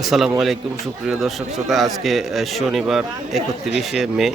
আসসালামু আলাইকুম, সুপ্রিয় দর্শক শ্রোতা। আজকে শনিবার, একত্রিশে মে।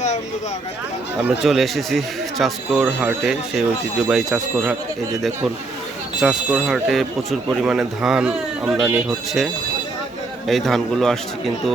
আমরা চলে এসেছি চাষকোর হাটে, সেই ঐতিহ্যবাহী চাষকোর হাট। এই যে দেখুন চাষকোর হাটে প্রচুর পরিমাণে ধান আমদানি হচ্ছে। এই ধানগুলো আসছে কিন্তু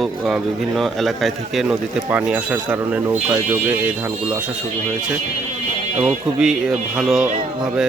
বিভিন্ন এলাকায় থেকে নদীতে পানি আসার কারণে নৌকায় যোগে এই ধানগুলো আসা শুরু হয়েছে। এবং খুবই ভালোভাবে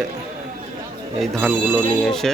এই ধানগুলো নিয়ে এসে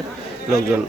লোকজন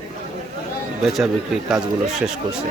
বেচা বিক্রির কাজগুলো শেষ করছে।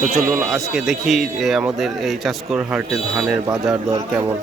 তো চলুন আজকে দেখি আমাদের এই চাষকর হাটের ধানের বাজার দর কেমন?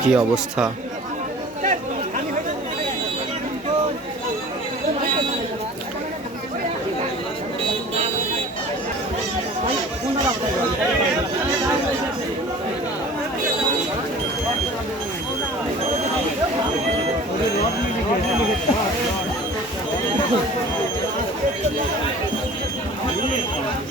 কি অবস্থা?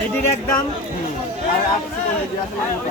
এটির একদম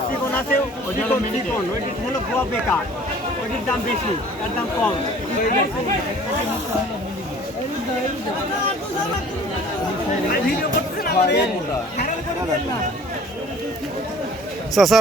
চিকন আছে চিকন চিকন হলো বেকার ওইটির দাম বেশি তার দাম কম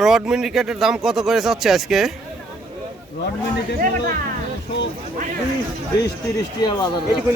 রড মিনিকেটের দাম কত করে চাচ্ছে আজকে বিশ তিরিশ টিয়া বাজার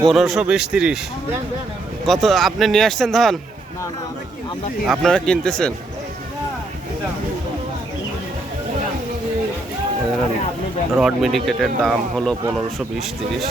পনেরোশো বিশ তিরিশ। কত আপনি নিয়ে আসছেন ধান? আপনারা কিনতেছেন? রড মিনিকেটের দাম হলো পনেরোশো বিশ তিরিশ।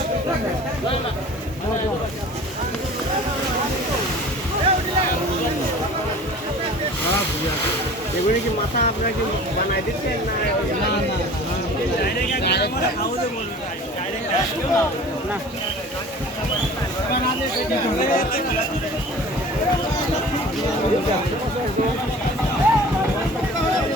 এগুলি কি মাথা আপনার কি বানাই দিচ্ছেন না?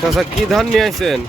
চাষা কি ধান নিয়ে আসছেন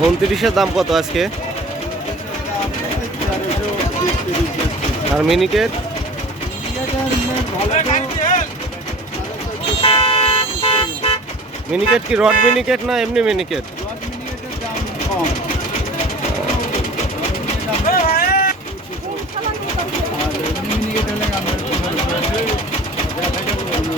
উনত্রিশের দাম কত আজকে? আর মিনিকেট? মিনিকেট কি রড মিনিকেট না এমনি মিনিকেট?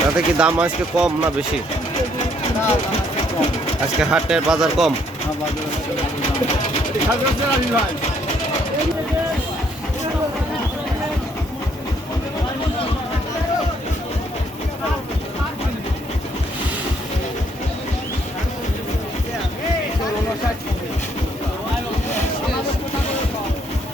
তাতে কি দাম আজকে কম না বেশি? আজকে হাটের বাজার কম।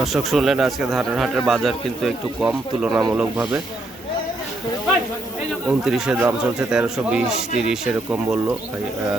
দর্শক শুনলেন আজকে ধানের হাটের বাজার কিন্তু একটু কম তুলনামূলকভাবে। উনত্রিশের দাম চলছে তেরোশো বিশ, তিরিশ এরকম বলল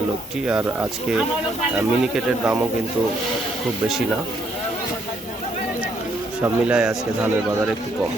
লোকটি। আর আজকে মিনিকেটের দামও কিন্তু খুব বেশি না। সব মিলায় আজকে ধানের বাজার একটু কম।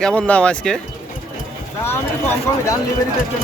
কেমন দাম আজকে? দাম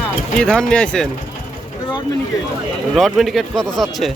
না কি ধান নিয়ে আসেন রড মিনিকেট কত চাচ্ছে?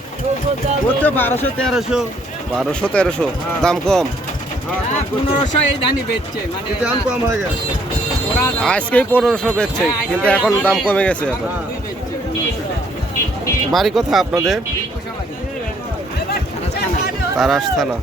বারোশো তেরোশো বারোশো তেরোশো দাম কম। হয়ে আজকেই পনেরোশো বেচছে কিন্তু এখন দাম কমে গেছে। এখন বাড়ি কোথায় আপনাদের? তারাস থানা।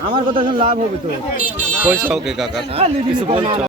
আমার কথা লাভ হবে তো। পয়সা ওকে কাকা হ্যাঁ, কিছু বলছো?